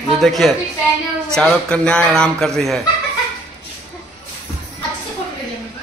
ये हैं देखिए चारों कन्याएँ आराम कर रही है।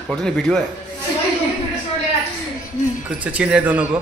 फ़ोटो नहीं वीडियो है। छोड़ लेगा अच्छे से। कुछ चीज़ है दोनों को।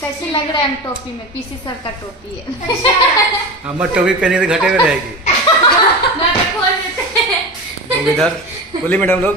कैसे लग रहा है हम टोपी में पीसी सर का टोपी है। अच्छा। हम टोपी पहनी तो घटे में रहेगी। तो खोल देते हैं। तो इधर बोली मैडम लोग।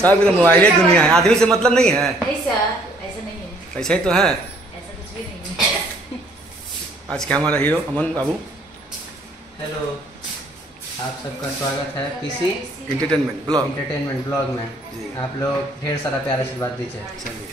सब इधर मोबाइल ही दुनिया है। आदमी से मतलब नहीं है। नहीं सर ऐसा नहीं है। ऐसा ही तो है ऐसा कुछ नहीं है। आज क्या हमारा हीरो? अमन बाबू? हेलो आप सबका स्वागत है PC entertainment blog entertainment blog में। जी। आप लोग ढेर सारा प्यार आशीर्वाद दीजिए। चलिए।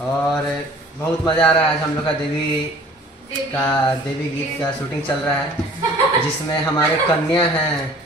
और बहुत मज़ा आ रहा है आज हम लोग का देवी का देवी गीत का शूटिंग चल रहा है जिसमें हमारे कन्या हैं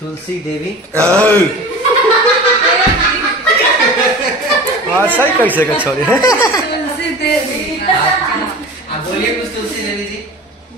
तुलसी देवी। आज सही कैसे का छोड़े आप बोलिए कुछ तुलसी देवी जी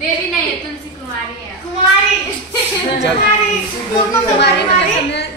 देवी नहीं है तुलसी कुमारी है। कुमारी। कुमारी। कुमारी। कुमारी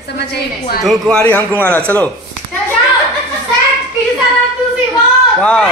समझ नहीं तुम कुमारी। हम कुमारा। चलो। चल जाओ सेट पिज्जा और तुलसी। वाह। वाह।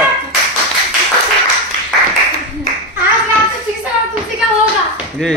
आज रात से पिज्जा और तुलसी का होगा। जी।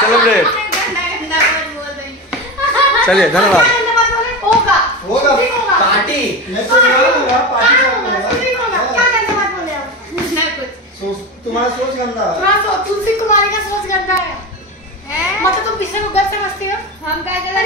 सेलिब्रेट चलिए धन्यवाद। होगा। होगा। पार्टी मैं तो यहाँ हूँ, आप पार्टी हाँ, कर रहे हो। ठीक होगा क्या गंदा बात बोले आप ना कुछ सोच तुम्हारा सोच गंदा है। थोड़ा सो तुलसी कुमारी का सोच गंदा है। मतलब तुम पिछले को गलत समझती हो? हम क्या गलत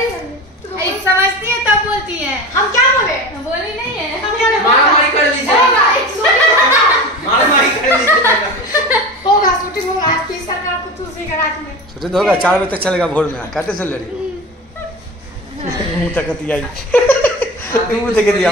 ऐ, समझती है तब बोलती है। हम क्या बोले? बोली नहीं है। हम क्या? मारामारी कर लीजिए। कर लीजिए। होगा शूटिंग होगा आज तीस सरकार को तुलसी का रात में। छुट्टी तो होगा चार बजे तक चलेगा भोर में। कहते चल रही मुँह तक आई। मुँह तक दिया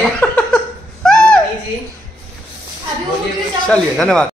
चलिए धन्यवाद।